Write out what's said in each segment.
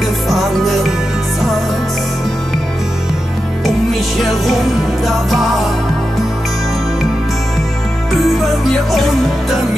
abgefangen saß. Um mich herum, da war über mir unten.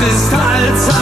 Kristallzeit.